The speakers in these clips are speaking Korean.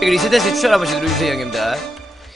리셋해서 추천 한 번씩 누르주세요 형님들.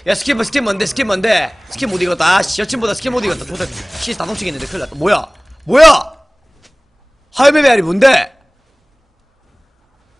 야 스킨 뭐 스킨 뭔데 스킨 뭔데? 스킨 못 익었다. 아씨 여친보다 스킨 못 익었다. 도대 씨다 놓치겠는데 큰일 났다. 뭐야? 뭐야? 하이메메 이 뭔데?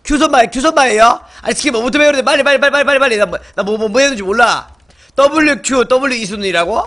큐선마에 큐선마에요? 아니 스킨 뭐부터 배우는데 빨리 빨리 빨리 빨리 빨리. 빨리 나뭐 뭐뭐 했는지 몰라. WQ W 이순이라고?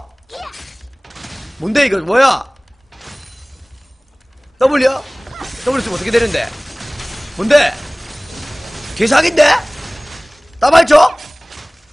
뭔데 이거? 뭐야? W W 쓰면 어떻게 되는데 뭔데 개사기인데 따발죠?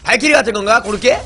발키리 같은 건가? 그렇게?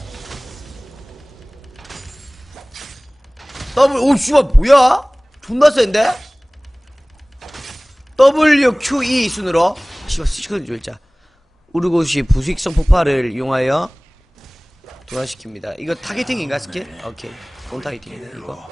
더블, 오, 씨발, 뭐야? 존나 센데? WQE 순으로. 씨발, 스치커는 줄자. 우르고시 부수익성 폭발을 이용하여 도난시킵니다. 이거 타겟팅인가, 스킬? 오케이. 본 타겟팅이네, 이거.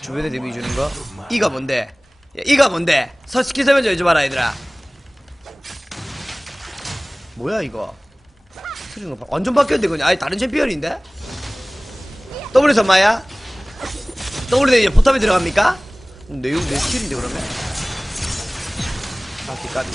주변에 데미지 주는 거. 이가 뭔데? 야, 이가 뭔데? 서 스킬 설명 좀 해줘 봐라, 얘들아. 뭐야, 이거? 틀린 거 봐. 완전 바뀌었는데 그냥 아예 다른 챔피언인데? 더블 선마야? 더블에 이제 포탑에 들어갑니까? 음, 내, 내 스킬인데 그러면? 아 개까지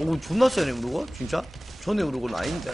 오 존나 세네 우르고 진짜? 전에 우르고는 아닌데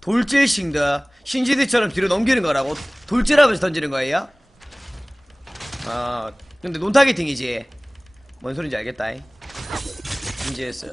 돌질싱다 신지드처럼 뒤로 넘기는 거라고 돌질하면서 던지는 거예요? 아 근데 논타겟팅이지 뭔 소린지 알겠다잉 인지했어요.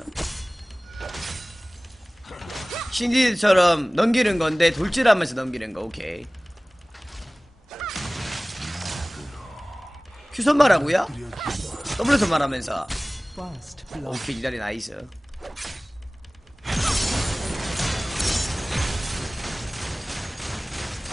신디드처럼 넘기는 건데 돌질하면서 넘기는 거 오케이. 큐 선말하고요? W 선말하면서 오케이 기다리 나이스.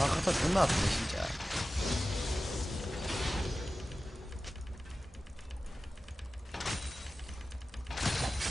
아 카타 존나 아프네 진짜.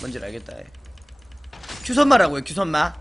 뭔지 알겠다. 큐선마라고요, 큐선마.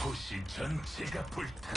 도시 전체가 불탄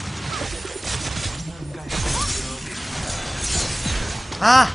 아,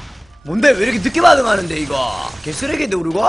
뭔데 왜 이렇게 늦게 반응하는데 이거? 개쓰레기인데 우리고?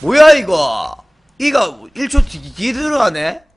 뭐야 이거? 이가 1초 뒤, 뒤에 들어가네?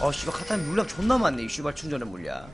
어, 씨발 카타민 물량 존나 많네 이 씨발 충전의 물량.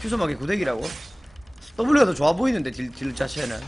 큐선마게 구대기라고? W가 더 좋아 보이는데 딜, 딜 자체는.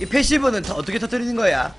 이 패시브는 더 어떻게 터뜨리는 거야?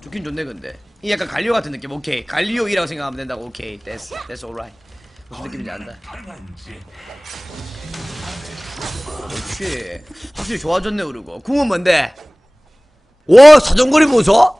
좋긴 좋네 근데 이 약간 갈리오 같은 느낌 오케이 갈리오이라고 생각하면 된다고 오케이 that's that's alright 무슨 느낌인지 안다 그렇지 확실히 좋아졌네 우르고. 궁은 뭔데? 와 사정거리 보소?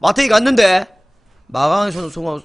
마테이 갔는데? 마강에서는 송하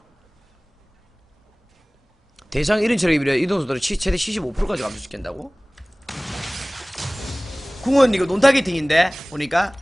대상 1인 체력에 이동속도를 치- 최대 75%까지 감소시킨다고? 궁은 이거 논타겟팅인데 보니까?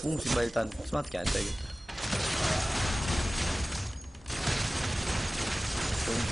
궁 정말 일단 스마트키 안 써야겠다.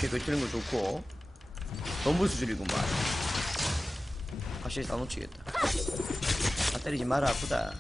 이렇게 뱉는 거 좋고. 넘볼 수준이구만 확실히 다 놓치겠다. 아 때리지 마라 아프다.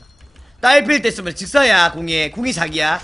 딸필 때 쓰면 직사야 궁이. 궁이 사기야.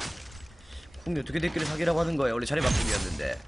궁이 어떻게 됐길래 사기라고 하는 거야? 원래 자리 바꾸기였는데.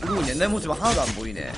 그리고 옛날 모습 하나도 안 보이네.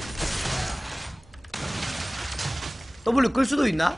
W 끌 수도 있나?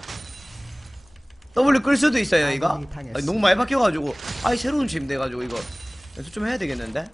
W 끌 수도 있어요 이거? 아니, 너무 많이 바뀌어가지고. 아이 새로운 집 돼가지고 이거 연습 좀 해야 되겠는데?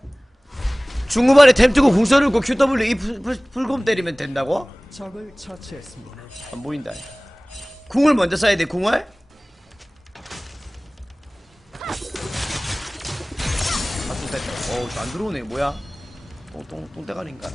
중후반에 템 뜨고 궁 써놓고 QW 이 풀- 풀- 풀검 때리면 된다고? 적을 처치했습니다. 안 보인다. 궁을 먼저 써야 돼, 궁을? 아, 똥 뗐다. 어우, 안 들어오네, 뭐야? 똥, 똥, 똥대가리인가?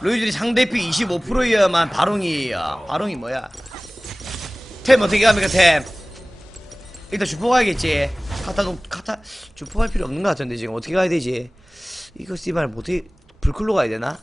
로이들이 상대피 25%여야만 바롱이에요. 바롱이 뭐야? 템 어떻게 합니까, 템? 일단 주포 가야겠지. 카타, 농, 카타, 주포 갈 필요 없는 것 같은데, 지금. 어떻게 가야 되지? 이거 씨발, 뭐 어떻게, 불클로 가야 되나?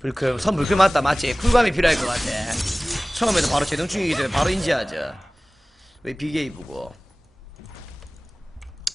불클, 선 불클 맞다, 맞지? 쿨감이 필요할 것 같아. 처음에도 바로 제동충이기 때문에 바로 인지하죠. 왜 비게 입고.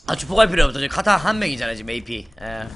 아, 주포 갈 필요 없어. 지금 카타 한 명이잖아, 지금 AP. 예.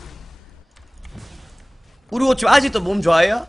우리 지금 아직도 몸 좋아요?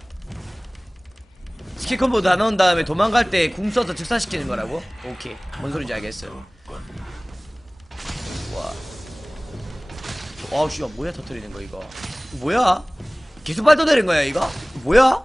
스킬 콤보 다 넣은 다음에 도망갈 때 궁 써서 즉사시키는 거라고? 오케이 뭔 소리인지 알겠어 와 와우 씨 야 뭐야 터트리는 거 이거 뭐야? 계속 발도되는 거야 이거? 뭐야?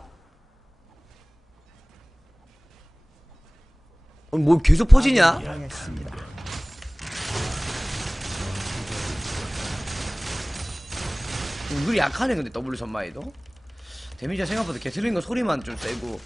어, 뭐 계속 퍼지냐? 은근히 약하네 근데 W 전마에도 데미지가 생각보다 게틀링거 소리만 좀 세고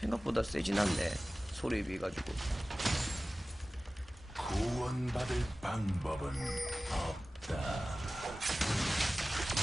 생각보다 세진 않네 소리에 비해 가지고 구원받을 방법은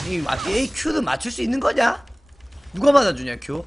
이, 마- 이 Q는 맞출 수 있는 거냐? 누가 맞아주냐 Q?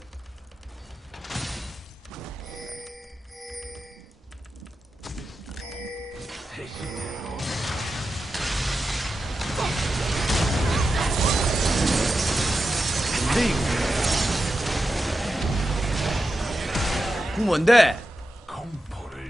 뭔데?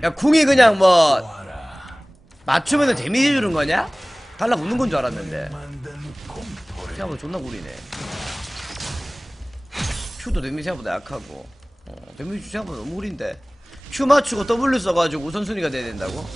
야 궁이 그냥 뭐. 맞추면은 데미지 주는 거냐? 달라붙는 건 줄 알았는데. 생각보다 존나 구리네. Q도 데미지 생각보다 약하고. 어, 데미지 생각보다 너무 구린데. Q 맞추고 W 써가지고 우선순위가 돼야 된다고?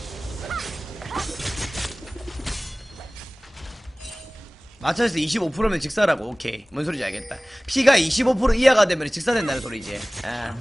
맞춰서 25%면 직사라고. 오케이. 뭔 소리인지 알겠다. P가 25% 이하가 되면 직사된다는 소리지. 아,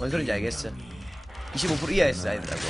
뭔 소리인지 알겠어? 25% 이하였어 아니더라고.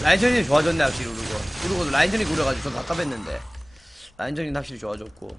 라인전이 좋아졌네 확실히 우르고. 우르고도 라인전이 구려가지고 좀 답답했는데. 라인전이 확실히 좋아졌고.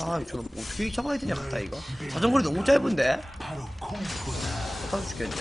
아 저거 어떻게 잡아야 되냐 같다 이거? 자전거리 너무 짧은데? 바로. 못하고 죽겠네.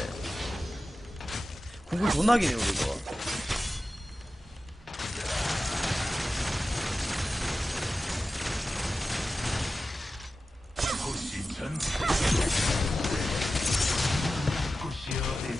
공부 존나 기네 우르고 도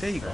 근데 이거.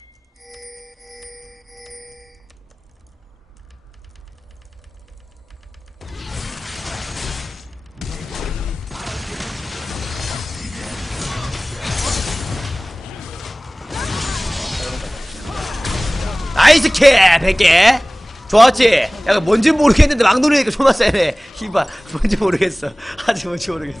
나이스 캐 100개 좋았지? 약간 뭔지 모르겠는데 막 누르니까 존나 세네. 희바 뭔지 모르겠어. 아직 뭔지 모르겠어.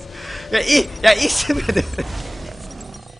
야 이 야 있으면은.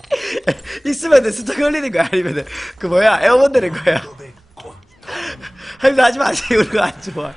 있으면은 스타 걸리는 거야? 아니면은 그 뭐야? 에어본 되는 거야? 아니 하지 마세요. 이거 안 좋아.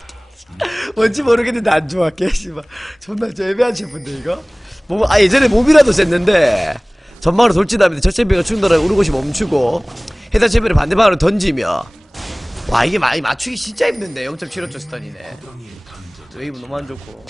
뭔지 모르겠는데 안 좋아 개씨발. 존나 저 애매한 셰프인데 이거? 몸, 아 예전에 몸이라도 셌는데 전방으로 돌진하면 첫 챔피가 충돌하고 우르고시 멈추고 해당 챔피를 반대방으로 던지며 와 이게 많이 맞추기 진짜 힘든데 0.75초 스턴이네. 웨이브 너무 안 좋고.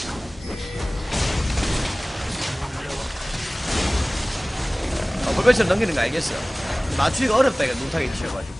아, 볼배처럼 넘기는 거 알겠어. 맞추기가 어렵다 이거 농타게 치여가지고.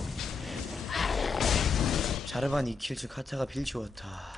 자르반 2킬 즉 카타가 빌치웠다.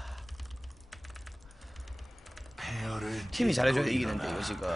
페어를 팀이 잘해줘야 이기는데 이거 지금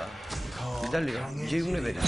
미달리가 이제 6레벨이야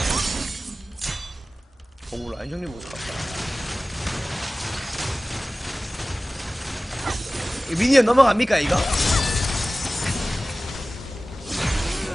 공으로 안정리 모습 같다 미니언 넘어갑니까 이거?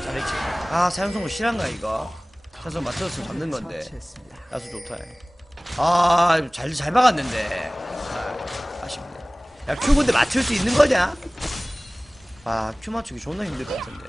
잘했지 아 사용성공 실한가 이거 사서 맞춰서 잡는 건데. 야수 좋다 아잘 잘 박았는데 아, 아쉽네 야큐 근데 맞출 수 있는 거냐? 아큐 맞추기 존나 힘들 것 같은데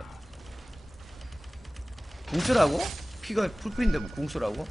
궁수라고? 피가 풀핀데 뭐 궁수라고?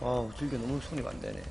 아우 들게 너무 손이 안 되네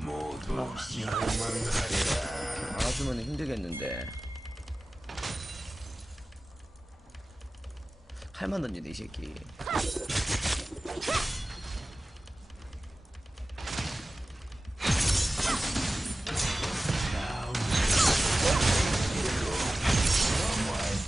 모두 멸망하리라. 안아주면 힘들겠는데 칼만 던지네 이 새끼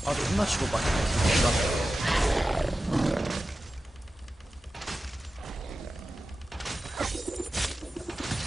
아 존나 치고 빠지네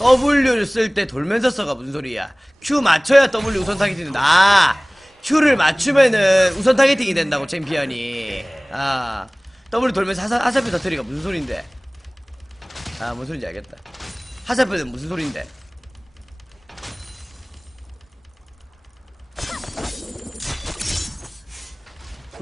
W를 쓸 때 돌면서 써가 무슨 소리야? Q 맞춰야 W 우선 타겟팅이 된다. 아 Q를 맞추면은 우선 타겟팅이 된다고 챔피언이. 아 W 돌면서 하사, 하사표 터트리가 무슨 소린데? 아 무슨 소린지 알겠다. 하사표는 무슨 소린데?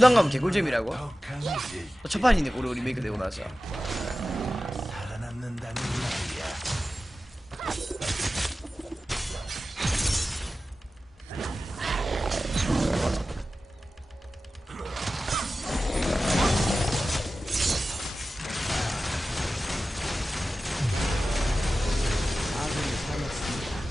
가면 개꿀잼이라고? 더 강해질 첫 판이네 고려 리메이크 되고 나서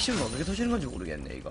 패시브는 어떻게 터지는 건지 모르겠네 이거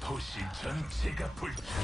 도시 전체가.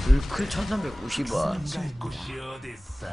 불클 1350원 갈 곳이 어딨어?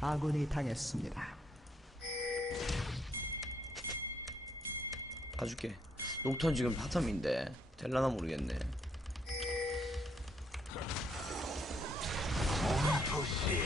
아군이 당했습니다. 가줄게 녹턴 지금 바텀인데 될라나 모르겠네 도시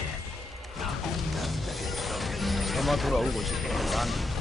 설마 돌아오고 싶어 난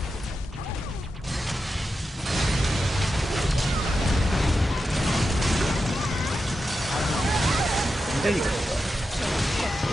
근데 이거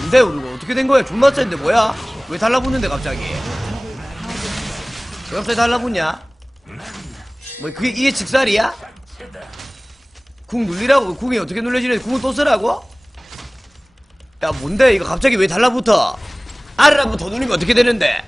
근데 우리 어떻게 된 거야? 존나 센데 뭐야? 왜 달라붙는데 갑자기? 왜 갑자기 달라붙냐? 뭐 그게 이게 직살이야? 궁 눌리라고? 궁이 어떻게 눌려지는데 궁을 또 쓰라고? 야 뭔데? 이거 갑자기 왜 달라붙어? R을 한번 더 누르면 어떻게 되는데?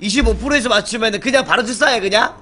25%에서 맞추면은 그냥 바로 즉사야 그냥?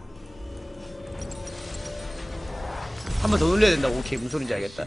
한 번 더 눌려야 된다고? 오케이 무슨 소린지 알겠다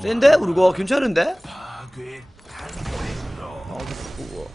센데? 우리 거 괜찮은데? 아, 바꾸고.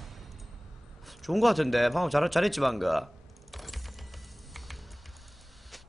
좋은 거 같은데 방금 잘, 잘했지 방금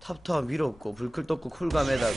탑탑 밀었고 불클 떴고 쿨감에다가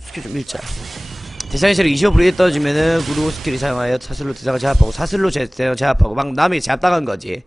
스킬 좀 밀자 대상의 체력 25%에 떨어지면은 구르고 스킬이 사용하여 사슬로 대상을 제압하고 사슬로 제, 대상을 제압하고 막 남이 제압당한 거지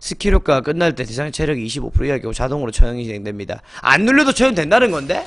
스킬 효과가 끝날 때 대상의 체력이 25% 이하의 경우 자동으로 처형이 진행됩니다 안 눌려도 처형된다는 건데?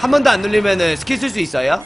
한 번도 안 눌리면은 스킬 쓸 수 있어요?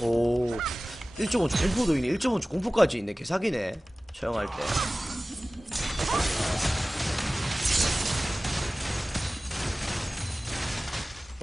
오 1.5초 공포도 있네 1.5초 공포까지 있네 개사기네 처형할 때.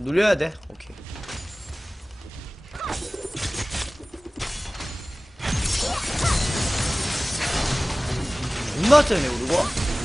눌려야 돼? 오케이. 존나 세네 우르고?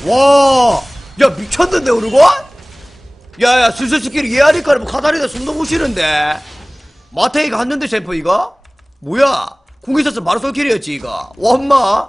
와 야 미쳤는데 우르고 야야 스킬 이해하니까 뭐 카다리가 숨도 못 쉬는데 마테이가 갔는데 셰프 이거? 뭐야? 궁 있었어 바로 솔킬이었지 이거 와 엄마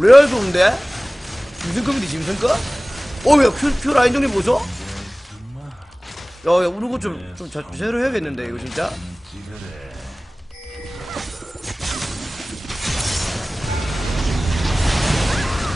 레알 좋은데? 짐승급이지 짐승급? 어야 큐, 큐 라인 정리 보소? 야야 우르고 좀, 좀 자, 제대로 해야겠는데 이거 진짜?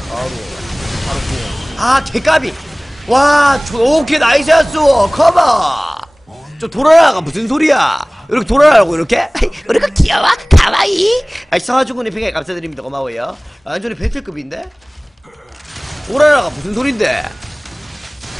바로 바로 궁. 아 개까비. 와 저, 오케이 나이스였어 커버. 저 돌아라가 무슨 소리야. 이렇게 돌아라고 이렇게? 우리가 귀여워 가와이. 아이 성화주군의 팽에 감사드립니다. 고마워요. 완전히 배틀급인데? 돌아라가 무슨 소린데?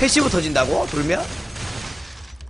패시브 터진다고? 돌면?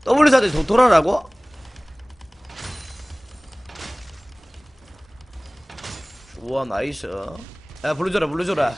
W 사대 도 돌아라고? 좋아 나이스. 야 불러줘라 불러줘라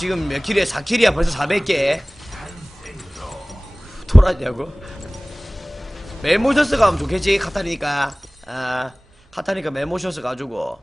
지금 몇 킬이야? 4킬이야? 벌써 400개. 돌았냐고? 메모셔스 가면 좋겠지 카타니까. 아 카타니까 메모셔스 가지고.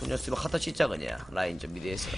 군였으면 카타 진짜 그냥 라인 좀 미리해서.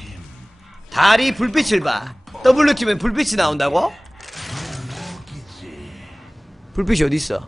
다리 불빛을 봐. W 키면 불빛이 나온다고? 불빛이 어딨어?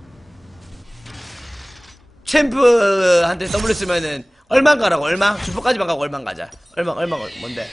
챔프한테 W 쓰면은 얼망 가라고 얼망? 슈퍼까지만 가고 얼망 가자. 얼망 얼망 어- 뭔데?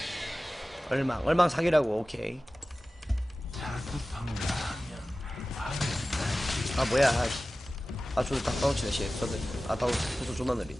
얼망 얼망 사기라고 오케이. 아 뭐야 아이씨. 아 저도 딱 다운치네 씨. 저도 아 다운 속도 존나 느리네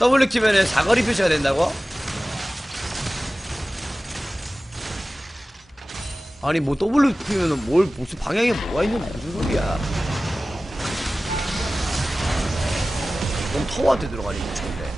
W 키면은 사거리 표시가 된다고? 아니 뭐 W 키면은 뭘 무슨 방향에 뭐가 있는 무슨 소리야 너무 터워한테 들어가니 미쳤네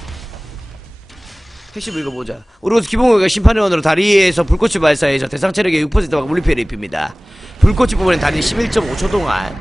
패시브 읽어보자. 우르고스 기본호가 심판의원으로 다리에서 불꽃이 발사해서 대상 체력의 6%가 물리피해를 입힙니다. 불꽃이 뽑으면 다리 11.5초 동안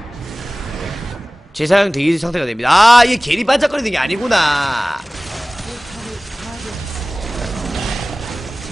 재사용 대기 상태가 됩니다. 아 이게 괜히 반짝거리는 게 아니구나.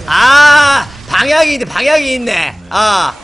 아 방향이 있네 방향이 있네. 아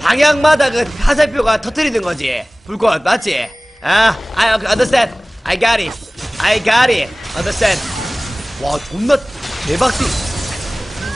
방향마다 그 화살표가 터뜨리는 거지. 불꽃 맞지? 아 I understand. I got it I got it. Understand? 와 존나 대박지.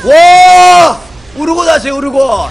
와! 우르고 나세요 우르고.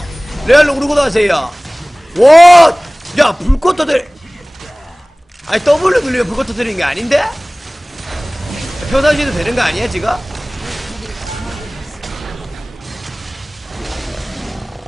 레알로 우르고 나세요. 와 야 불꽃 터뜨리 아니 W 눌리면 불꽃 터뜨리는 게 아닌데? 평상시에도 되는 거 아니야 지금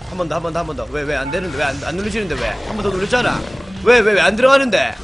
한한번더 한 번 더 한 번 더. 왜 왜 안 되는데? 왜 안안 눌러지는데 왜? 한 번더 눌렀잖아. 왜 왜 왜 안 들어가는데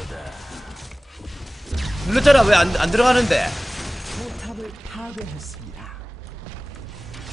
눌렀잖아. 왜 안 안 들어가는데.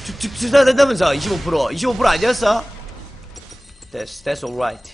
쭉쭉 주사 된다면서? 25% 25% 아니었어? That's that's alright.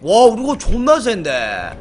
와 우리 거 존나 센데.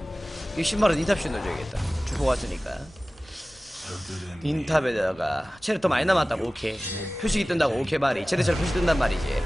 이 10만원 인탑시 넣어줘야겠다. 주고 왔으니까. 인탑에다가 체력 더 많이 남았다고. 오케이. 표식이 뜬다고. 오케이 말이. 제대처럼 표시 뜬단 말이지.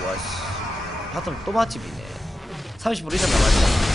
좋았어. 바텀 또 맛집이네. 30% 이상 남았어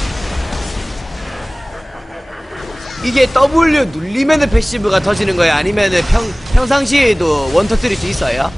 이게 W 눌리면은 패시브가 터지는 거야? 아니면은 평, 평상시에도 원 터뜨릴 수 있어요?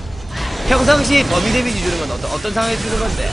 평상시에 범위 데미지 주는 건 어떤, 어떤 상황에 주는 건데?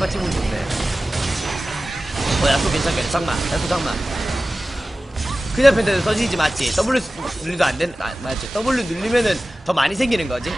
마침은 좋네 어 야수 괜찮겠다. 장만 야수 장만 그냥 펜트에서 터지지 맞지 W 눌리도 안 되는 아, 맞지. W 눌리면은 더 많이 생기는 거지?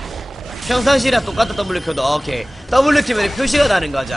평상시랑 똑같다 W 켜도 오케이. W 키면 표시가 나는 거죠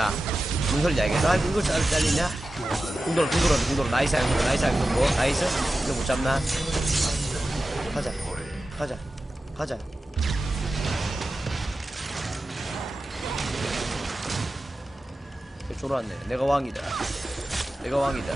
소리인지 알겠어? 아잘 잘리냐? 궁돌아 궁돌아 궁돌아 나이스 궁돌아 나이스 궁돌아 나이스. 이거 못 잡나? 가자. 가자. 가자. 졸았네. 내가 왕이다. 내가 왕이다.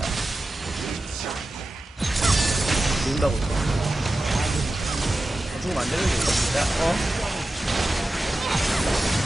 죽는다고 또 죽으면 안 되는데 이거 진짜. 어?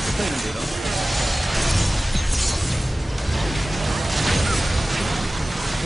붙어있는데 이거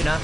피나?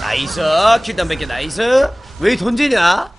나이스. 킬단 100개 나이스. 왜 던지냐?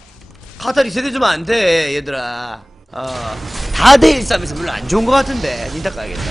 카타 리셋해주면 안돼 얘들아. 어 다대 1-3에서 별로 안 좋은 것 같은데. 닌다 까야겠다.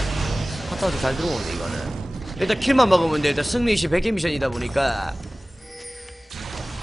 카타도 잘 들어오는데 이거는. 일단 킬만 먹으면 돼. 일단 승리시 100개 미션이다 보니까.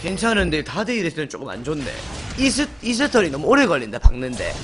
괜찮은데 다대 1에서는 조금 안 좋네. 이스, 이 스터리 너무 오래 걸린다 박는데.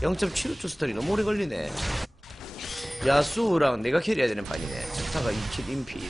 0.75초 스터리 너무 오래 걸리네. 야수랑 내가 캐리해야 되는 판이네. 적타가 2킬 인피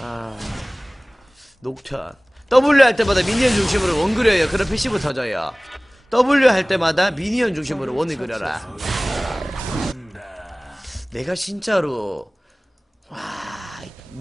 아 녹턴. W 할 때마다 미니언 중심으로 원 그려요. 그럼 패시브 터져요. W 할 때마다 미니언 중심으로 원을 그려라. 내가 진짜로 와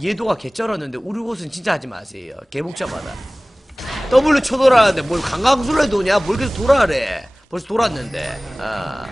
얘도가 개쩔었는데 우르곳은 진짜 하지 마세요. 개복잡하다. W 쳐돌아는데 뭘 강강술래 도냐? 뭘 계속 돌아래? 벌써 돌았는데. 아.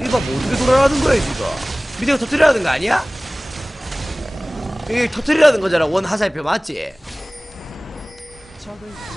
이봐 뭐 어떻게 돌아가는 거야 지금 밑에가 터트리라는 거 아니야? 이게 터트리라는 거잖아 원 하살표 맞지?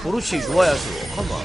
그렇지 좋아요 수 컴온.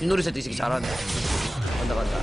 윷놀이 세트 이 새끼 잘하네. 간다 간다.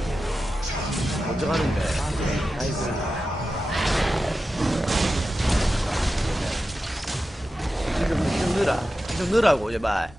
먼저 가는데. 나이스. 좀, 좀 느라 좀 느라고 제발.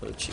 그렇지.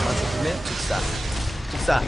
아 좋네 직사 직사.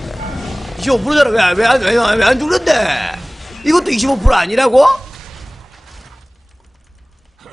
25%잖아 왜왜안 왜, 왜, 안 죽는데? 이것도 25% 아니라고?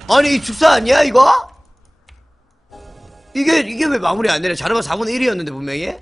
아니 이 축사 아니야 이거? 이게 이게 왜 마무리 안 되냐? 자르바 4분의 1이었는데 분명히.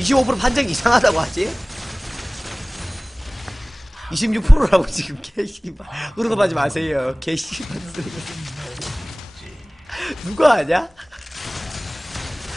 25% 판정이 이상하다고 하지? 26%라고 지금 개씨발 흐르도하지 마세요. 개씨발 누가 아냐?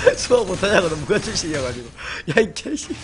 수업 못하냐고 너 무관 출신이어가지고. 야 이 개씨.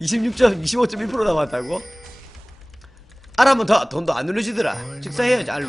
26점 25.1% 남았다고? 알아면 더 돈도 안 누르시더라. 직사해야지 알.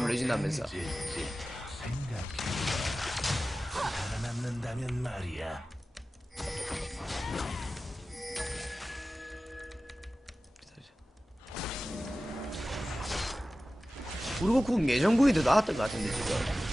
우르고국 예전국이 더 나왔던 것 같은데 지금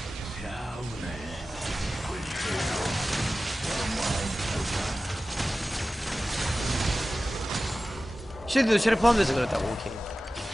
쉴드도 체력 포함돼서 그렇다고. 오케이.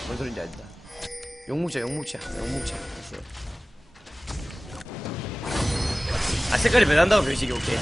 뭔 소린지 알다 용묵자 용묵자 용묵자. 됐어 아 색깔이 변한다고 별식이 오케이.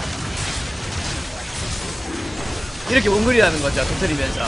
이렇게 원거리라는 거죠 터트리면서.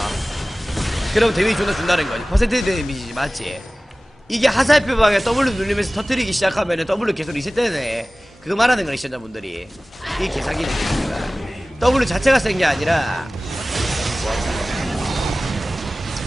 그럼 데미지 존나 준다는 거지. 퍼센트 데미지 맞지? 이게 하살표 방에 W 누르면서 터트리기 시작하면은 W 계속 리셋되네. 그거 말하는 거네 시청자분들이 개사기네 개사기가. W 자체가 센 게 아니라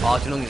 아 준홍이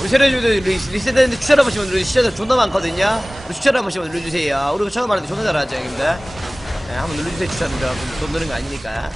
우리 세례주도 리셋되는데 추천 한 번씩만 누르 시청자 존나 많거든요. 우리 추천 한 번씩만 눌러주세요. 우리가 처음 하는데 존나 잘하죠 형님들? 네, 한번 눌러주세요 추천 좀. 돈 드는 거 아니니까.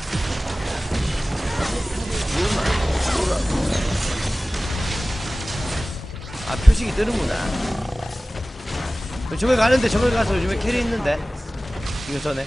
아 표식이 뜨는구나. 그 저기 가는데 저기 가서 요즘에 캐리 있는데. 이거 전에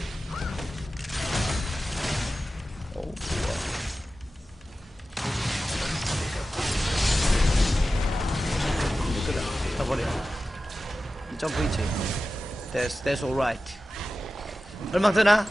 점프 있지 That's, that's alright 얼마 뜨나?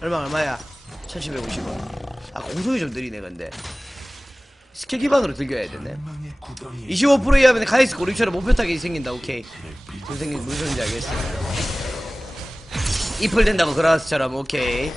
얼마 얼마야? 1750원. 아 공속이 좀 느리네 근데. 스킬 기반으로 들겨야 되네. 망의 구덩이 25% 이하면 카이스 고립처럼 목표 타격이 생긴다 오케이. 무슨 생긴 무슨 소리인지 알겠어. 이플 된다고 그라가스처럼 오케이.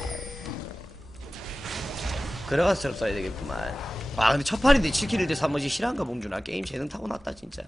그라가스처럼 써야 되겠구만. 아 근데 첫 판인데 7킬 1대 3뭐지? 실한가 봉준아? 게임 재능 타고났다 진짜.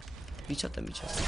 미쳤다 미쳤어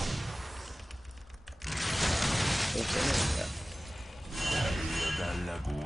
달라고.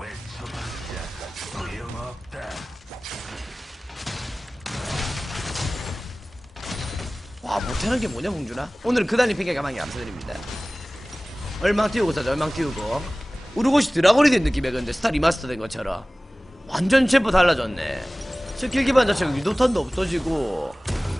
와 못하는 게 뭐냐 봉준아? 오늘은 그단이 핑계 가만히 감사드립니다. 얼망 띄우고 사자 얼망 띄우고. 우르고시 드라곤이 된 느낌이야 근데 스타 리마스터 된 것처럼. 완전 챔프 달라졌네. 스킬 기반 자체가 유도탄도 없어지고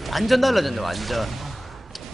완전 달라졌네 완전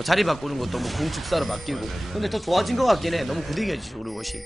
뭐 자리 바꾸는 것도 뭐 공축사로 바뀌고. 근데 더 좋아진 것 같긴 해. 너무 구대기하지 우르고시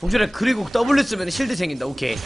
봉준아 그리고 W 쓰면 실드 생긴다. 오케이.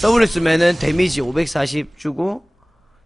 W 쓰면은 데미지 540 주고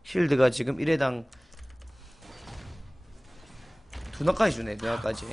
실드가 지금 1회당 두나까지 주네 두나까지.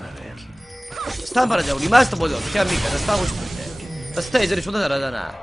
스타 한판 하자고 리마스터 버전 어떻게 합니까? 나 스타 하고 싶은데. 나 스타 예전에 존나 잘하잖아.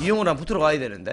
이용우랑 붙으러 가야 되는데.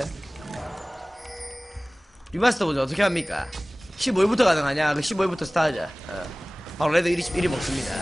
리마스터 버전 어떻게 합니까 15일부터 가능하냐? 그 15일부터 스타 하자. 어. 바로 레드 1위, 1위 먹습니다.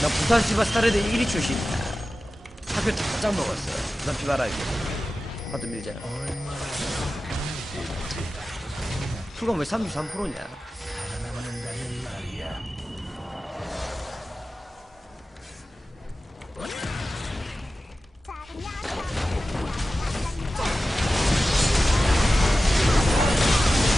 나 부산 씨바 스타 레드 1위 출신이야 학교 다 먹었어. 부산 피바라기. 하도 밀자 수가 왜 33%냐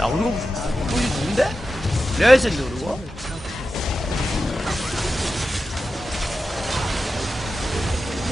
야, 우리가 우리 누군데? 레알센데 우리가?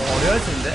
어, 레알센데?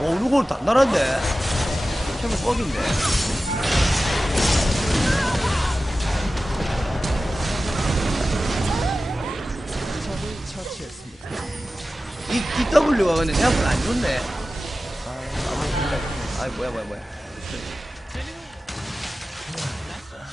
어, 우리가 단단한데? 적을 처치했습니다. 이, 이 W가 근데 생각보다 안 좋네. 아, 아이, 뭐야, 뭐야, 뭐야.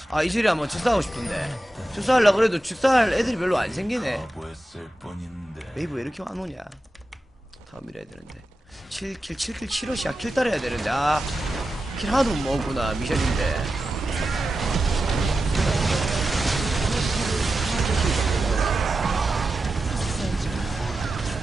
아, 이슬이 한번 축사하고 싶은데. 축사하려고 그래도 축사할 애들이 별로 안 생기네. 웨이브 왜 이렇게 안 오냐? 다음 밀어야 되는데. 7킬, 7킬, 7호시야. 킬 따라야 되는데. 아, 킬 하나도 못 먹었구나. 미션인데.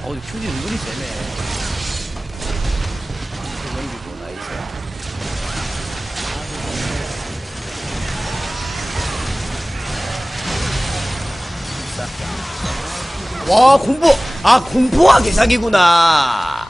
어, 근데 큐지 은근히 세네. 와 공포. 아 공포가 개사기구나.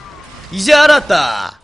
이제 알았다.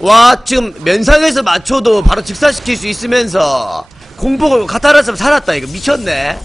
와 지금 면상에서 맞춰도 바로 직사시킬 수 있으면서 공포가 카타라스 살았다. 이거 미쳤네.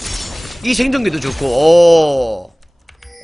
이 생존기도 좋고. 오.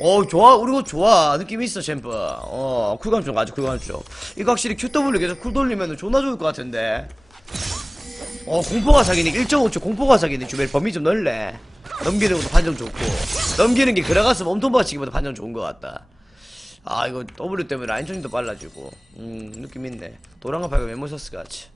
어 좋아. 우리 거 좋아. 느낌 있어 챔프. 어 쿨감 좀 가져 쿨감 좀. 이거 확실히 QW 계속 쿨 돌리면은 존나 좋을 것 같은데 어 공포가 사기니 1.5초 공포가 사기니 주변 범위 좀 넓네. 넘기는 것도 판정 좋고. 넘기는 게 그라가스 몸통바 치기보다 판정 좋은 것 같다. 아 이거 W 때문에 라인 조임도 빨라지고. 음 느낌 있네. 도랑가 발가 메모서스 같이.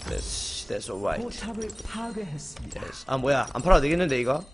That's, that's alright. 됐어. 아 뭐야. 안 팔아도 되겠는데 이거?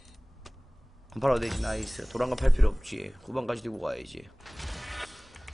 안 팔아도 되지. 나이스. 도랑가 팔 필요 없지. 9번까지 들고 가야지.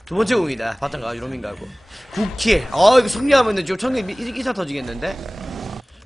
두 번째 공이다. 바탕 가가지고 로밍 가고. 9킬 아 이거 승리하면은 지금 청계 1차 터지겠는데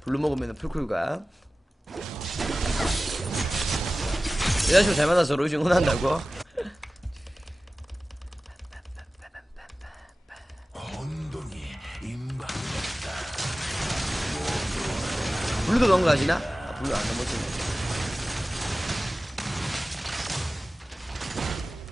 블루 먹으면은 풀쿨가 여자친구 잘 만나서 로이즈 응원한다고? 블루도 넘어가지나? 아 블루 안 넘어지네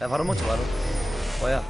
야 바로 먹자 바로 뭐야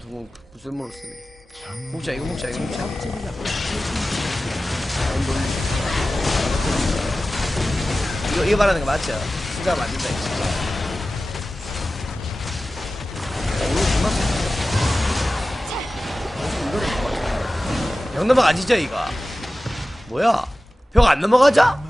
누구 무슨 모로 쓰네 먹자 이거 먹자 이거 먹자 이거 이거 말하는 거 맞죠? 수가 맞는다 이거 진짜 이거 넘어가 진짜 이거 뭐야 병 안 넘어가자?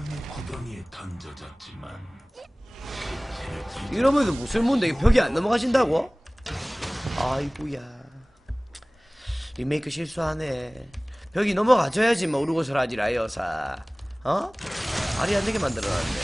이러면 무슨 뭔데 벽이 안 넘어가신다고? 아이구야 리메이크 실수하네. 벽이 넘어가줘야지 뭐 우르고설 하지 라이어사. 어? 말이 안 되게 만들어놨네.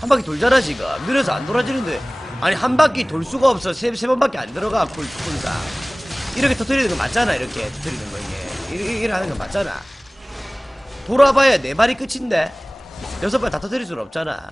한 바퀴 돌잖아 지금. 느려서 안 돌아지는데. 아니 한 바퀴 돌 수가 없어. 세, 세 번밖에 안 들어가 쿨, 쿨가 이렇게 터트리는 거 맞잖아 이렇게 터트리는 거 이게. 이렇게, 하는 거 맞잖아. 돌아봐야 네 발이 끝인데. 여섯 발 다 터뜨릴 수는 없잖아.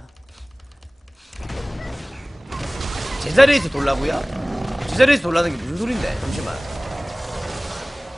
제자리에서 돌라고요? 제자리에서 돌라는 게 무슨 소린데? 잠시만.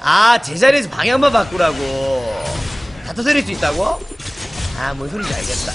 아, 제자리에서 방향만 바꾸라고. 다 터뜨릴 수 있다고? 아, 뭔 소린지 알겠다.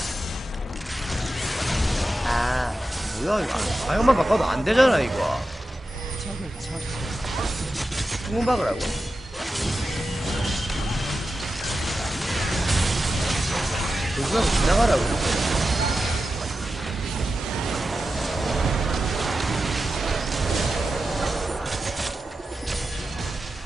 아, 뭐야, 이거. 방향만 바꿔도 안 되잖아, 이거. 충분 박으라고. 조수하고 지나가라고.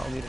아, 오늘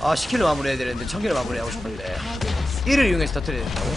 아, 10킬로 마무리해야 되는데 1000킬로 마무리하고 싶은데. 이를 이용해서 터트려야 된다고?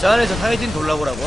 저 안에서 타이틴 돌라고라고?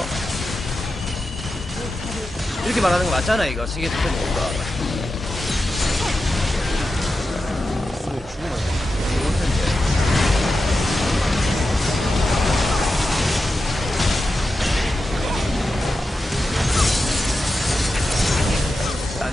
이렇게 말하는 거 맞잖아 이거 시계 터트리는 거 죽으면 좋을 텐데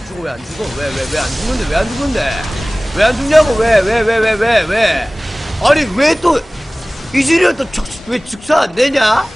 죽어 왜 안 죽어? 왜 왜 왜 안 죽는데? 왜 안 죽는데? 왜 안 죽냐고? 왜 왜 왜 왜 왜 왜? 아니 왜 또 이즈리얼 또왜 즉사 안 되냐?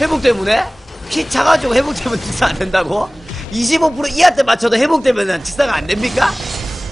회복 때문에? 키 차가지고 회복 때문에 즉사 안 된다고? 25% 이하 때 맞춰도 회복되면 즉사가 안 됩니까?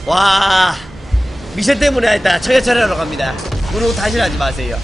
와 미션 때문에 하여튼 청야차례하러 갑니다. 그리고 다시 하지 마세요.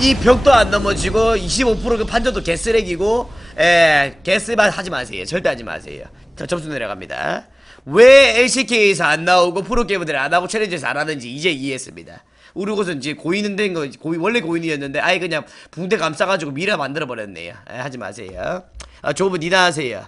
이 벽도 안 넘어지고 25%그 판정도 개쓰레기고 에 개쓰만 하지 마세요 절대 하지 마세요 자 점수 내려갑니다 왜 LCK에서 안 나오고 프로게이머들 안 하고 챌린저에서 안 하는지 이제 이해했습니다 우르고선 이제 고인은 된 거 고인 원래 고인이었는데 아예 그냥 붕대 감싸가지고 미라 만들어 버렸네요 에, 하지 마세요 아 조분 니나 하세요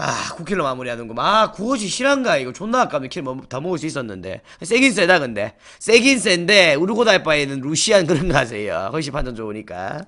아, 9킬로 마무리하는구만. 아, 구호시 실한가? 이거 존나 아깝네. 킬다 먹을 수 있었는데. 세긴 세다, 근데. 세긴 센데, 우르고 달 바에는 루시안 그런 거 하세요. 훨씬 판단 좋으니까.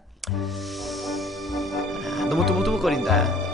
아, 너무 뜨문뜨문거린다.